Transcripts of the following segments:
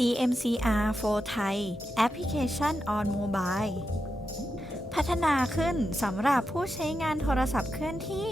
DMCR for Thai Application on Mobile พัฒนาขึ้นสำหรับผู้ใช้งานโทรศัพท์เคลื่อนที่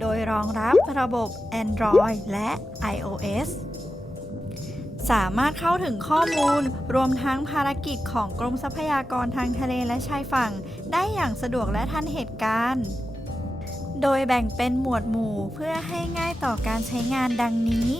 โดยรองรับระบบ Android และ iOS สามารถเข้าถึงข้อมูล รวมทั้งภารกิจของกรมทรัพยากรทางทะเลและชายฝั่ง ได้อย่างสะดวกและทันเหตุการณ์ โดยแบ่งเป็นหมวดหมู่เพื่อให้ง่ายต่อการใช้งานดังนี้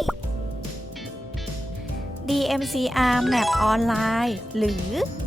DMCR Map ออนไลน์ หรือ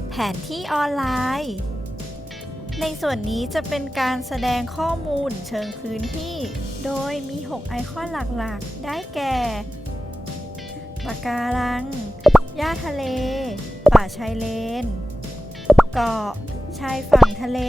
แผนที่ออนไลน์ ในส่วนนี้จะเป็นการแสดงข้อมูลเชิงพื้นที่ โดยมี 6 ไอคอนหลักๆ ได้แก่ปะการัง หญ้าทะเล ป่าชายเลน เกาะ ชายฝั่งทะเล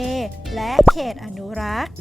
และเขตอนุรักษ์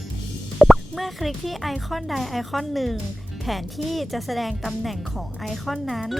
เมื่อคลิกที่ไอคอนใดไอคอนหนึ่ง แผนที่จะแสดงตำแหน่งของไอคอนนั้น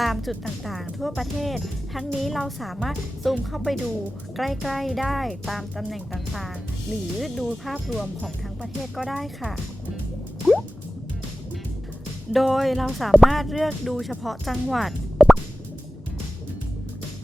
ตามจุดต่างๆ ทั่วประเทศ ทั้งนี้เราสามารถซูมเข้าไปดูใกล้ๆได้ตามตำแหน่งต่างๆ หรือดูภาพรวมของทั้งประเทศก็ได้ค่ะ โดยเราสามารถเลือกดูเฉพาะจังหวัด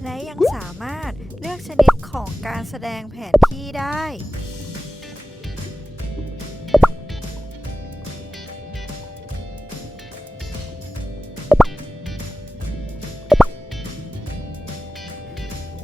และยังสามารถเลือกชนิดของการแสดงแผนที่ได้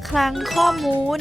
คลังข้อมูล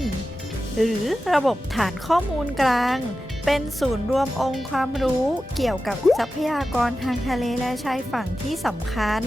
หรือระบบฐานข้อมูลกลาง เป็นศูนย์รวมองค์ความรู้เกี่ยวกับทรัพยากรทางทะเลและชายฝั่งที่สำคัญ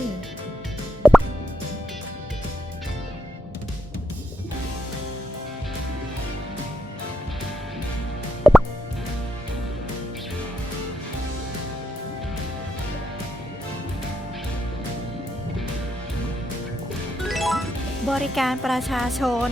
บริการประชาชน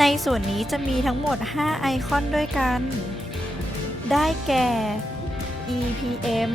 ในส่วนนี้จะมีทั้งหมด 5 ไอคอนด้วยกัน ได้แก่ EPM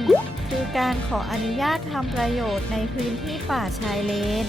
คือการขออนุญาตทำประโยชน์ในพื้นที่ป่าชายเลน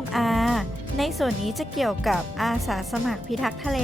MR ในส่วนนี้จะเกี่ยวกับอาสาสมัครพิทักษ์ทะเล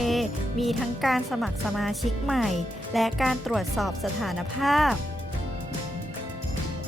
มีทั้งการสมัครสมาชิกใหม่ และการตรวจสอบสถานภาพ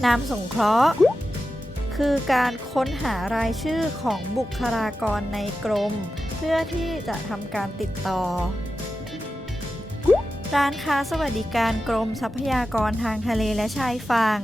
นามสงเคราะห์ คือการค้นหารายชื่อของบุคลากรในกรม เพื่อที่จะทำการติดต่อ ร้านค้าสวัสดิการกรมทรัพยากรทางทะเลและชายฝั่ง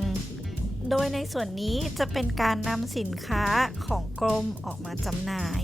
โดยในส่วนนี้จะเป็นการนำสินค้าของกรมออกมาจำหน่าย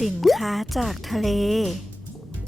สินค้าจากทะเล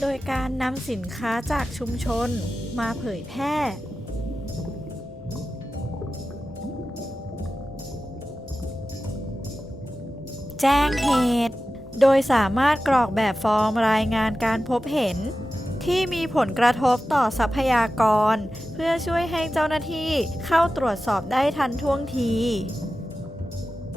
โดยการนำสินค้าจากชุมชนมาเผยแพร่ แจ้งเหตุ โดยสามารถกรอกแบบฟอร์มรายงานการพบเห็น ที่มีผลกระทบต่อทรัพยากร เพื่อช่วยให้เจ้าหน้าที่เข้าตรวจสอบได้ทันท่วงที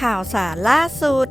ข่าวสารล่าสุด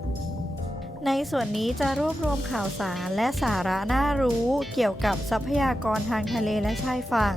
ในส่วนนี้จะรวบรวมข่าวสารและสาระน่ารู้เกี่ยวกับทรัพยากรทางทะเลและชายฝั่ง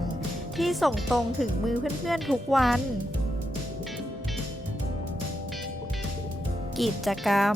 ที่ส่งตรงถึงมือเพื่อนๆทุกวัน กิจกรรม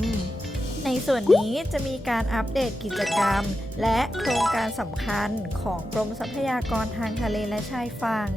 ในส่วนนี้จะมีการอัปเดตกิจกรรม และโครงการสำคัญของกรมทรัพยากรทางทะเลและชายฝั่ง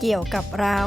เกี่ยวกับเรา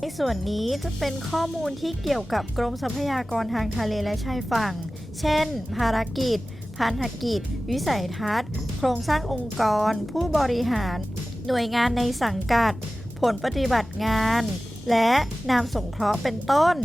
ในส่วนนี้จะเป็นข้อมูลที่เกี่ยวกับกรมทรัพยากรทางทะเลและชายฝั่ง เช่น ภารกิจ พันธกิจ วิสัยทัศน์ โครงสร้างองค์กร ผู้บริหาร หน่วยงานในสังกัด ผลปฏิบัติงาน และนามสงเคราะห์เป็นต้น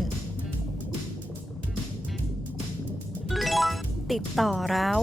ติดต่อเรา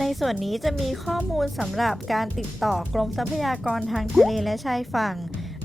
ในส่วนนี้จะมีข้อมูลสำหรับการติดต่อกรมทรัพยากรทางทะเลและชายฝั่ง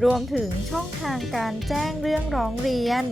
รวมถึงช่องทางการแจ้งเรื่องร้องเรียน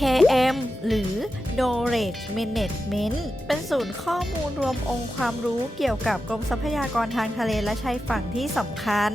KM หรือ Knowledge Management เป็นศูนย์ข้อมูลรวมองค์ความรู้เกี่ยวกับกรมทรัพยากรทางทะเลและชายฝั่งที่สำคัญ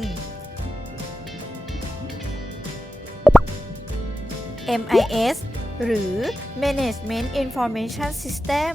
MIS หรือ Management Information System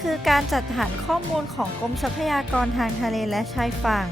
คือการจัดฐานข้อมูลของกรมทรัพยากรทางทะเลและชายฝั่ง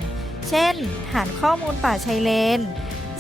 เช่น ฐานข้อมูลป่าชายเลน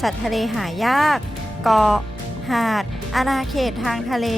สัตว์ทะเลหายาก เกาะ หาด อาณาเขตทางทะเล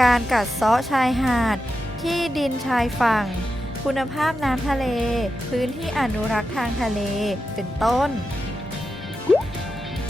การกัดเซาะชายหาด ที่ดินชายฝั่ง คุณภาพน้ำทะเล พื้นที่อนุรักษ์ทางทะเล เป็นต้น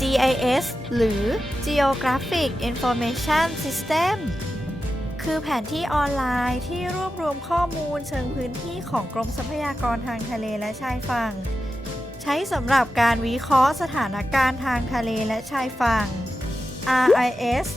GIS หรือ Geographic Information System คือแผนที่ออนไลน์ที่รวบรวมข้อมูลเชิงพื้นที่ของกรมทรัพยากรทางทะเลและชายฝั่ง ใช้สำหรับการวิเคราะห์สถานการณ์ทางทะเลและชายฝั่ง RIS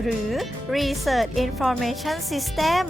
หรือ Research Information System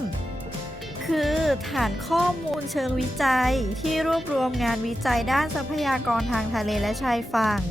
คือฐานข้อมูลเชิงวิจัยที่รวบรวมงานวิจัยด้านทรัพยากรทางทะเลและชายฝั่ง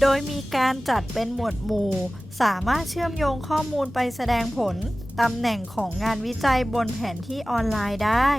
โดยมีการจัดเป็นหมวดหมู่ สามารถเชื่อมโยงข้อมูลไปแสดงผลตำแหน่งของงานวิจัยบนแผนที่ออนไลน์ได้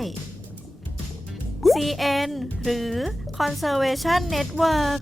CN หรือ Conservation Network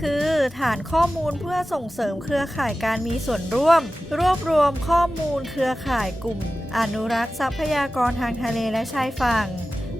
คือ ฐานข้อมูลเพื่อส่งเสริมเครือข่ายการมีส่วนร่วม รวบรวมข้อมูลเครือข่ายกลุ่ม อนุรักษ์ทรัพยากรทางทะเลและชายฝั่ง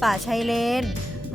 ป่าชายเลน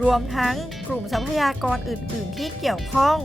รวมทั้งกลุ่มทรัพยากรอื่น ๆ ที่เกี่ยวข้อง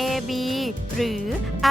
AB หรือ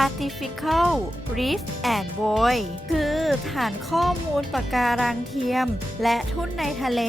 Artificial Reef and Buoy คือฐานข้อมูลปะการังเทียม และทุ่นในทะเล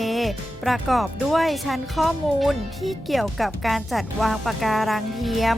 ประกอบด้วยชั้นข้อมูลที่เกี่ยวกับการจัดวางปะการังเทียม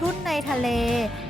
ทุ่นในทะเล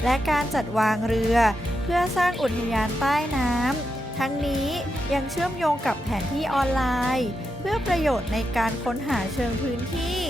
และการจัดวางเรือ เพื่อสร้างอุทยานใต้น้ำทั้งนี้ยังเชื่อมโยงกับแผนที่ออนไลน์ เพื่อประโยชน์ในการค้นหาเชิงพื้นที่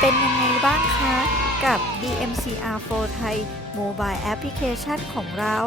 เป็นยังไงบ้างคะ กับ DMCR4 ไทย Mobile Application ของเรา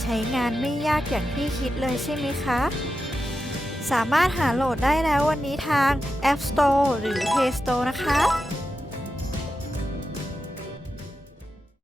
ใช้งานไม่ยากอย่างที่คิดเลยใช่ไหมคะ สามารถหาโหลดได้แล้ววันนี้ทาง App Store หรือ Play Store นะคะ